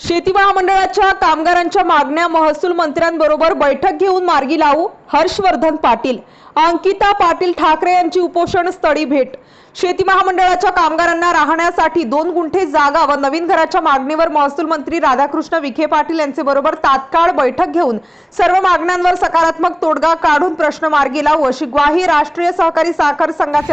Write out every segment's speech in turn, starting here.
शेती महामंडळाच्या कामगारांच्या मागण्या महसूल मंत्र्यांबरोबर बैठक घेऊन मार्गी लावू हर्षवर्धन पाटील अंकिता पाटील ठाकरे यांची उपोषण स्थळी भेट. शेती महामंडळाच्या कामगारांना राहण्यासाठी दोन गुंठे जागा व नवीन घराच्या मागणीवर महसूल मंत्री राधाकृष्ण विखे पाटील यांचे बरोबर तात्काळ बैठक घेऊन सर्व मागण्यांवर सकारात्मक तोडगा काढून प्रश्न मार्गी लावू अशी ग्वाही राष्ट्रीय सहकारी साखर संघाचे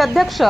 अध्यक्ष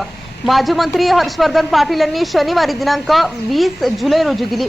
माजी मंत्री हर्षवर्धन पाटील यांनी शनिवारी दिनांक वीस जुलै रोजी दिली.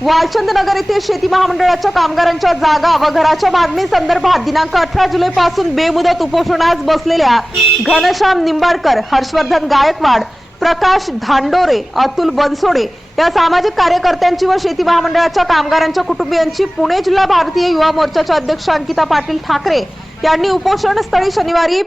वालचंद नगर येथे शेती महामंडळाच्या कामगारांच्या जागा व घराच्या मागणी संदर्भात दिनांक अठरा जुलै पासून बेमुदत उपोषणास बसलेल्या घनश्याम निंबाडकर हर्षवर्धन गायकवाड प्रकाश धांडोरे अतुल बनसोडे या सामाजिक कार्यकर्त्यांची व शेती महामंडळाच्या कामगारांच्या कुटुंबियांची पुणे जिल्हा भारतीय युवा मोर्चाच्या अध्यक्ष अंकिता पाटील ठाकरे यांनी उपोषण स्थळी शनिवारी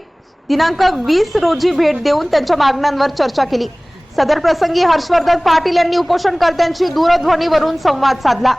दिनांक वीस रोजी भेट देऊन त्यांच्या मागण्यांवर चर्चा केली. सदर प्रसंगी हर्षवर्धन पाटील यांनी उपोषणकर्त्यांशी दूरध्वनीवरून संवाद साधला.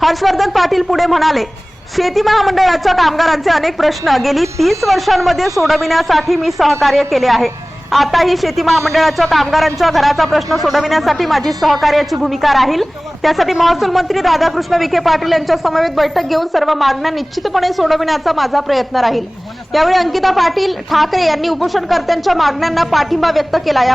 हर्षवर्धन पाटील पुढे म्हणाले शेती महामंडळाच्या कामगारांचे अनेक प्रश्न. गेली तीस वर्षांमध्ये सोडविण्यासाठी मी सहकार्य केले आहे. आताही शेती महामंडळाच्या कामगारांच्या घराचा प्रश्न सोडविण्यासाठी माझी सहकार्याची भूमिका राहील. त्यासाठी महसूल मंत्री राधाकृष्ण विखे पाटील यांच्या समवेत बैठक घेऊन सर्व मागण्या निश्चितपणे सोडविण्याचा माझा प्रयत्न राहील. यावेळी अंकिता पाटील ठाकरे यांनी उपोषणकर्त्यांच्या मागण्यांना पाठिंबा व्यक्त केला. या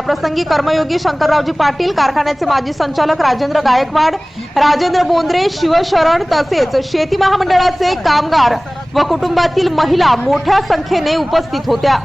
प्रसंगी कर्मयोगी शंकररावजी पाटील कारखान्याचे माजी संचालक राजेंद्र गायकवाड राजेंद्र बोंद्रे शिवशरण तसेच शेती महामंडळाचे कामगार व कुटुंबातील महिला मोठ्या संख्येने उपस्थित होत्या.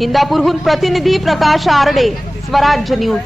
इंदापूरहून प्रतिनिधी प्रकाश आरडे स्वराज्य न्यूज.